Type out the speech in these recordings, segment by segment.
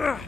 Ugh.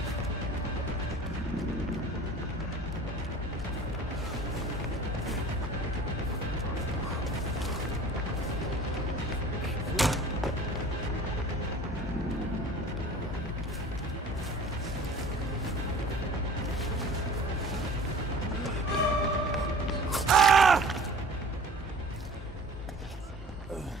Uh.